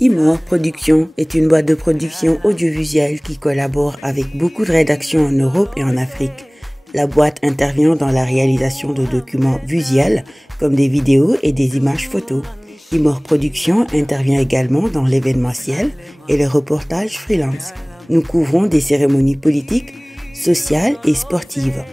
Imor Production est une boîte de production audiovisuelle qui collabore avec beaucoup de rédactions en Europe et en Afrique. La boîte intervient dans la réalisation de documents visuels comme des vidéos et des images photos. Imor Production intervient également dans l'événementiel et le reportage freelance. Nous couvrons des cérémonies politiques, sociales et sportives.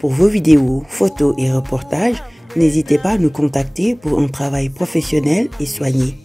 Pour vos vidéos, photos et reportages, n'hésitez pas à nous contacter pour un travail professionnel et soigné.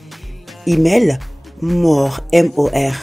Email mor m o r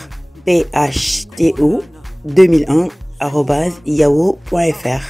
p h t o 2001 yahoo.fr